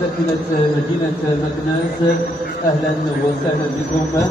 ساكنة مدينة مكناس أهلا وسهلا بكم.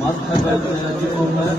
مرحبا بكم. رمضان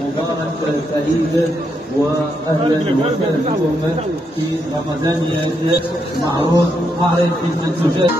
مبارك سعيد. واهلا وسهلا بكم. في رمضانيات معروض معرض المنتوجات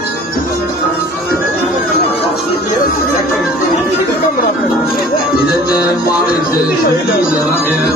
جميل رائع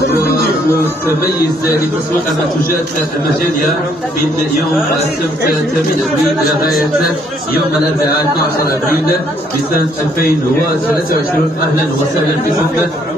ومتميز لتسويق المنتوجات المجانية من يوم السبت 8 أبريل لغاية يوم الأربعاء 12 أبريل لسنة 2023 أهلا وسهلا بكم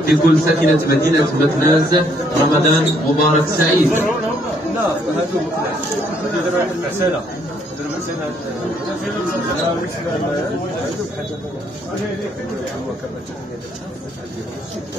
في كل ساكنة مدينة مكناس رمضان مبارك سعيد.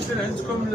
عندكم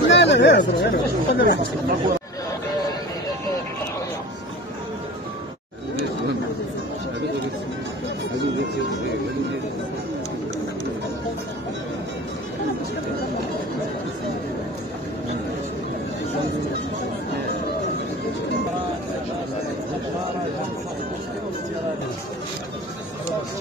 لا لا لا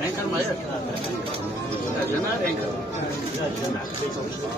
عنكر ما ياك الجماعة عنكر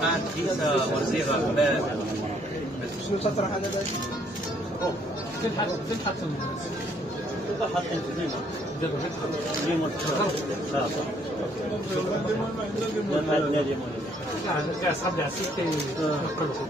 عاد كيسة وزيغة بلاد شنو تطرح على بالك؟ تنحط تنحط تنحط ليمون ما عندنا ليمون كاع صحاب العسل تيقلقوا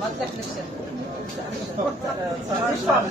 ما تطيح نفسك مش فاهم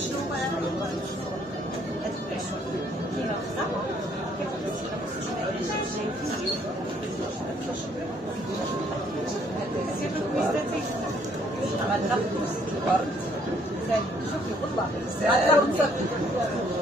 شنو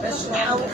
باش نعاود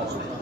Thank you.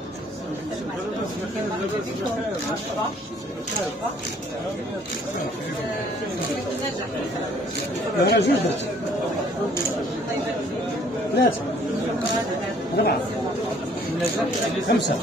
لا جوج ثلاثة أربعة خمسة.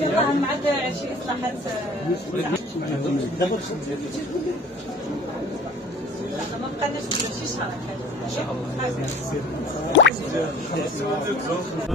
يلا مع شي اصلاحات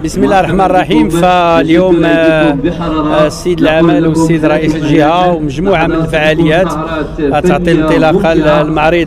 بسم الله الرحمن الرحيم. فاليوم آه، آه، السيد العمل والسيد رئيس الجهة ومجموعة من الفعاليات تعطي انطلاقه للمعرض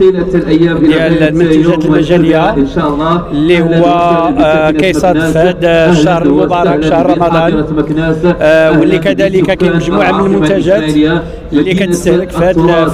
ديال المنتوجات المجانية اللي هو آه، كيصادف هذا الشهر المبارك شهر رمضان آه، واللي كذلك كاين مجموعة من المنتجات اللي كتستهلك في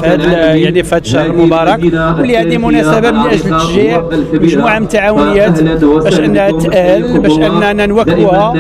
هذا يعني في هذا الشهر المبارك واللي هذه مناسبة من أجل تشجيع مجموعة من التعاونيات. باش انها تاهل باش اننا نواكبوها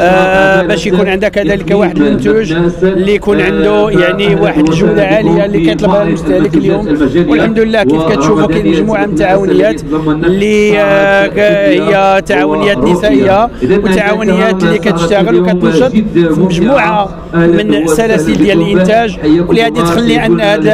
آه، باش يكون عندها كذلك واحد المنتوج اللي يكون عنده يعني واحد الجودة عالية اللي كيطلبها المستهلك اليوم. والحمد لله كيف كتشوفوا كاين مجموعة من التعاونيات اللي آه، هي تعاونيات نسائية. وتعاونيات اللي كتشتغل وكتنشط في مجموعة من سلاسل ديال الإنتاج. غادي تخلي أن هاد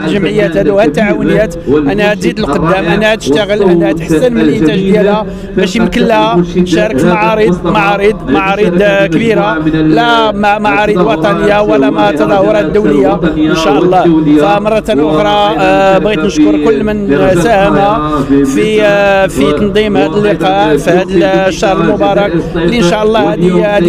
الجمعيات هاد التعاونيات. انها تزيد لقدام انها تشتغل انها تحسن من الإنتاج ديالها باش يمكن لها تشارك في معارض معارض معارض آه، كبيرة لا مع- معارض وطنية ولا مع تظاهرات دولية إن شاء الله. فمرة أخرى آه، بغيت نشكر كل من آه، ساهم في آه، في تنظيم هذا اللقاء في هذا الشهر المبارك. اللي إن شاء الله هذه هذه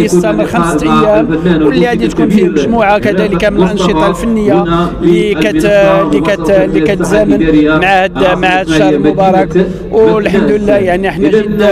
يستمر خمسه أيام. واللي غادي تكون فيه مجموعة كذلك من الأنشطة الفنية اللي كت اللي كت اللي كتزامن مع هاد مع هذا الشهر المبارك. والحمد لله يعني إحنا جد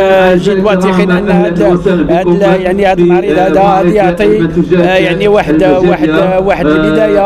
جد واثقين أن هذا هذا يعني هذا المعرض هذا غادي يعطي يعني واحد واحد واحد البداية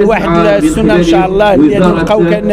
واحد السنة إن شاء الله اللي غادي نلقاو كان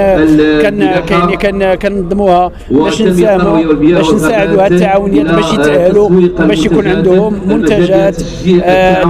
كان كان كان كنظموها باش نساهموا باش نساعدوا هذه التعاونيات باش يتأهلوا باش يكون عندهم منتجات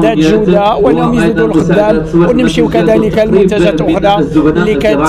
ذات جودة وانهم يزيدوا القدام ونمشيو كذلك المنتجات الأخرى اللي كت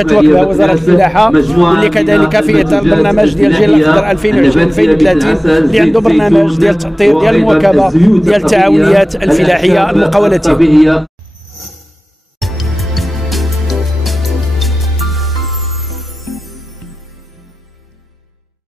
كتواكبها وزارة الفلاحه واللي كذلك في اطار برنامج ديال جيل الاخضر 2020 2030 اللي عنده برنامج ديال التاطير ديال المواكبة ديال التعاونيات الفلاحية المقاولتيه